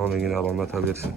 Onu yine abi anlatabilirsin.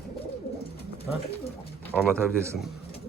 Ha? Anlatabilirsin.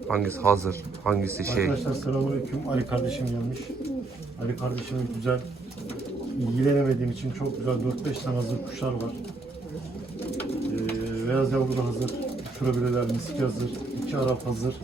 Hangisi hazır, hangisi şey. Arkadaşlar selamünaleyküm. Ali kardeşim gelmiş. Ali kardeşimin güzel ilgilenemediğim için çok güzel 4-5 tane hazır kuşlar var. Ee, beyaz yavru da hazır. Uçurabilirler. Miski hazır. iki Arap hazır.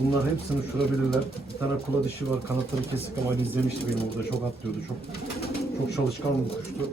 Bunlar hepsini uçurabilirler. Bir tane kula dişi var. Kanatları kesik ama izlemişti benim orada. Çok atlıyordu. Çok çok çalışkan bir kuştu.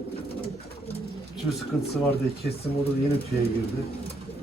Tüy sıkıntısı var diye kestim. O da yeni tüye girdi.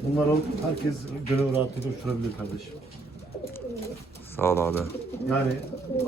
Bunlar alıp herkes gönül rahatlığıyla uçurabilir kardeşim. Sağ ol abi. Yani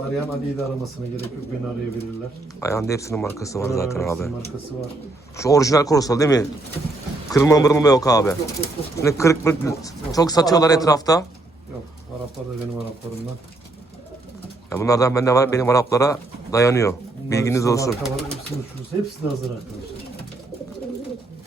arayan Ali'yi de aramasına gerek yok. Beni arayabilirler. Ayağında hepsinin markası var zaten abi. Markası var. Şu orijinal korusal değil mi? Kırılma mırılma yok abi. Ne kırık mırık çok satıyorlar etrafta. Yok. Araplar da benim Araplarımdan. Ya bunlardan bende var benim Araplara dayanıyor. Bunlar Bilginiz olsun. Marka var. Hepsini uçururuz. Hepsi de hazır arkadaşlar.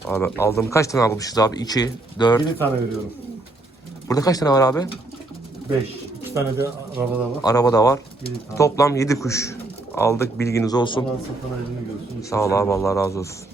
Abi aldım kaç tane almışız abi? 2, 4. 7 tane veriyorum. Burada kaç tane var abi? 5. 2 tane de arabada var. Arabada var. 7 tane. Toplam 7 kuş aldık bilginiz olsun. Alan satan elini görsün. Sağ ol abi Allah razı olsun.